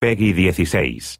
PEGI 16.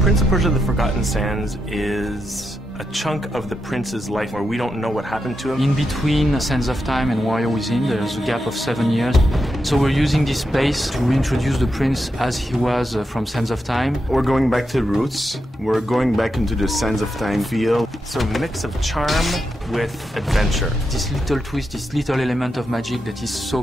Prince of Persia The Forgotten Sands is a chunk of the prince's life where we don't know what happened to him. In between Sands of Time and Warrior Within, there's a gap of seven years. So we're using this space to reintroduce the prince as he was uh, from Sands of Time. We're going back to roots. We're going back into the Sands of Time feel. So a mix of charm with adventure. This little twist, this little element of magic that is so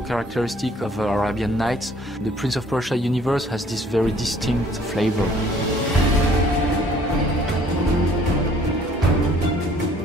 characteristic of uh, Arabian Nights. The Prince of Persia universe has this very distinct flavor.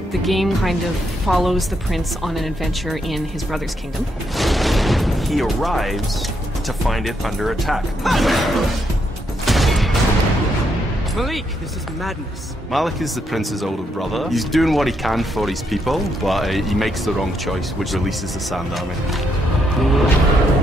The game kind of follows the prince on an adventure in his brother's kingdom. He arrives to find it under attack. Malik, this is madness. Malik is the prince's older brother. He's doing what he can for his people, but uh, he makes the wrong choice, which releases the Sand Army.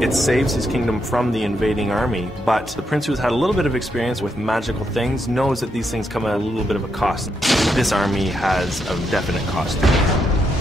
It saves his kingdom from the invading army, but the prince who's had a little bit of experience with magical things knows that these things come at a little bit of a cost. This army has a definite cost.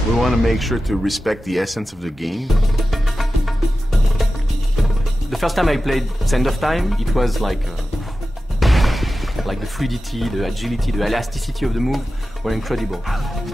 We want to make sure to respect the essence of the game. The first time I played Sand of Time, it was like uh, like the fluidity, the agility, the elasticity of the move were incredible.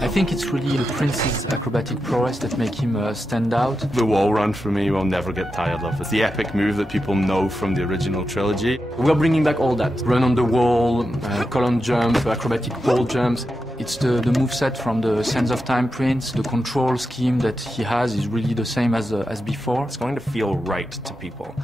I think it's really the prince's acrobatic prowess that make him uh, stand out. The wall run for me will never get tired of. It's the epic move that people know from the original trilogy. We're bringing back all that. Run on the wall, uh, column jump, acrobatic pole jumps. It's the, the move set from the Sands of Time Prince. The control scheme that he has is really the same as, uh, as before. It's going to feel right to people.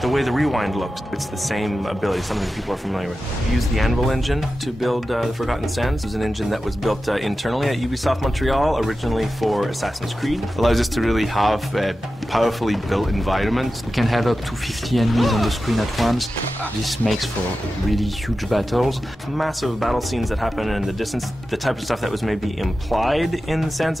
The way the rewind looks, it's the same ability, something people are familiar with. We used the Anvil engine to build uh, the Forgotten Sands. It was an engine that was built uh, internally at Ubisoft Montreal, originally for Assassin's Creed. Allows us to really have uh, powerfully built environments. We can have up to 50 enemies on the screen at once. This makes for really huge battles. Massive battle scenes that happen in the distance, the type of stuff that was maybe implied in the Sands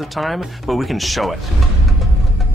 of Time, but we can show it.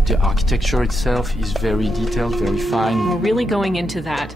The architecture itself is very detailed, very fine. We're really going into that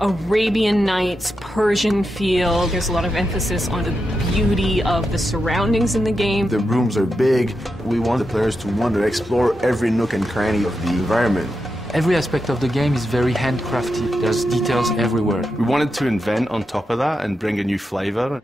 Arabian Nights, Persian feel. There's a lot of emphasis on the beauty of the surroundings in the game. The rooms are big. We want the players to want to explore every nook and cranny of the environment. Every aspect of the game is very handcrafted. There's details everywhere. We wanted to invent on top of that and bring a new flavor.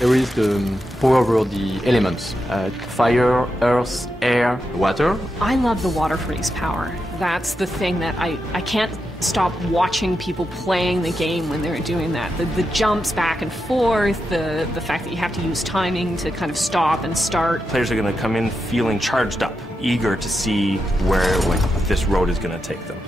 There is the power over the elements uh, fire, earth, air, water. I love the water freeze power. That's the thing that I, I can't stop watching people playing the game when they're doing that. The, the jumps back and forth, the, the fact that you have to use timing to kind of stop and start. Players are going to come in feeling charged up, eager to see where like this road is going to take them.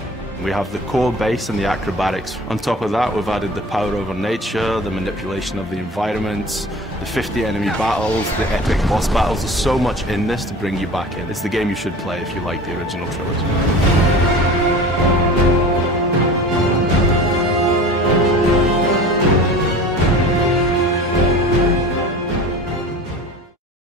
We have the core base and the acrobatics. On top of that, we've added the power over nature, the manipulation of the environments, the 50 enemy battles, the epic boss battles. There's so much in this to bring you back in. It's the game you should play if you like the original trilogy.